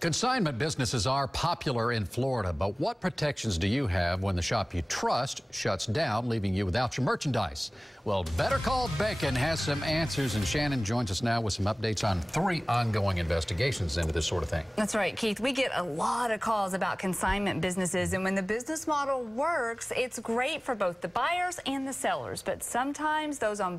Consignment businesses are popular in Florida, but what protections do you have when the shop you trust shuts down, leaving you without your merchandise? Well, Better Call Behnken has some answers, and Shannon joins us now with some updates on three ongoing investigations into this sort of thing. That's right, Keith. We get a lot of calls about consignment businesses, and when the business model works, it's great for both the buyers and the sellers, but sometimes those on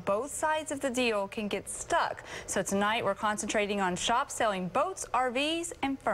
both sides of the deal can get stuck. So tonight, we're concentrating on shops selling boats, RVs, and furniture.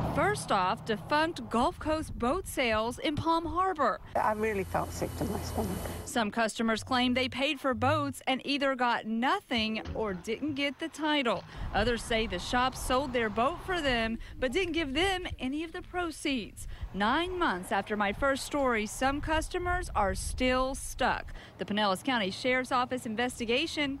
First off, defunct Gulf Coast boat sales in Palm Harbor. I really felt sick to my stomach. Some customers claim they paid for boats and either got nothing or didn't get the title. Others say the shop sold their boat for them but didn't give them any of the proceeds. Nine months after my first story, some customers are still stuck. The Pinellas County Sheriff's Office investigation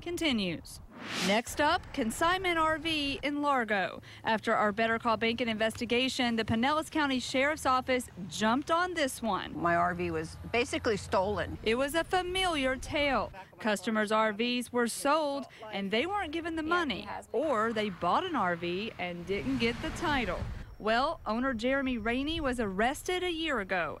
continues. Next up, consignment RV in Largo. After our Better Call Behnken investigation, the Pinellas County Sheriff's Office jumped on this one. My RV was basically stolen. It was a familiar tale. Customers' RVs were sold and they weren't given the money, or they bought an RV and didn't get the title. Well, owner Jeremy Rainey was arrested a year ago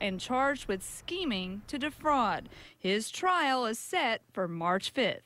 and charged with scheming to defraud. His trial is set for March 5th.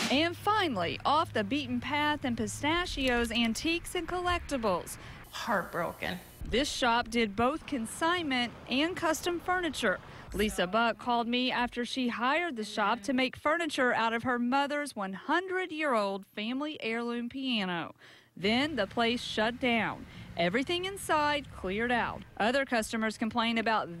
And finally, off the beaten path in pistachios, antiques, and collectibles. Heartbroken. This shop did both consignment and custom furniture. Lisa Buck called me after she hired the shop to make furniture out of her mother's 100 year old family heirloom piano. Then the place shut down. Everything inside cleared out. Other customers complained about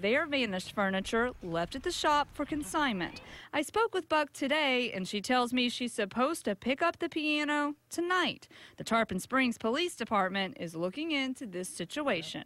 their vanished furniture left at the shop for consignment. I spoke with Buck today, and she tells me she's supposed to pick up the piano tonight. The Tarpon Springs Police Department is looking into this situation.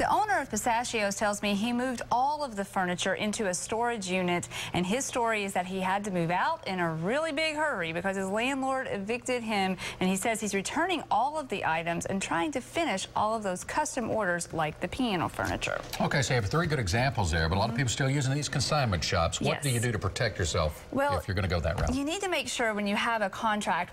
The owner of Pistachios tells me he moved all of the furniture into a storage unit, and his story is that he had to move out in a really big hurry because his landlord evicted him, and he says he's returning all of the items and trying to finish all of those custom orders like the piano furniture. Okay, so you have three good examples there, but a lot of people still using these consignment shops. What Yes. do you do to protect yourself Well, if you're going to go that route? You need to make sure when you have a contract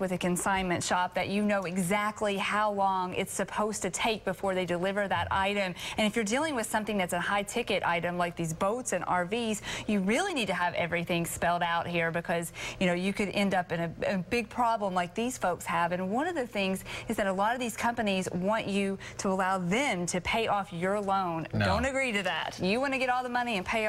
with a consignment shop that you know exactly how long it's supposed to take before they deliver that item. And if you're dealing with something that's a high ticket item like these boats and RVs, you really need to have everything spelled out here because, you know, you could end up in a, a big problem like these folks have. And one of the things is that a lot of these companies want you to allow them to pay off your loan. No. Don't agree to that. You want to get all the money and pay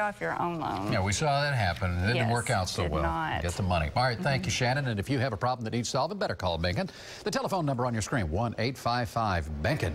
off your own loan. Yeah, we saw that happen. and It didn't Yes, work out so did well. not. Mm-hmm. Get the money. All right, thank you, Shannon. And if you have a problem that needs solving, better call Behnken. The telephone number on your screen, 1 855 Behnken.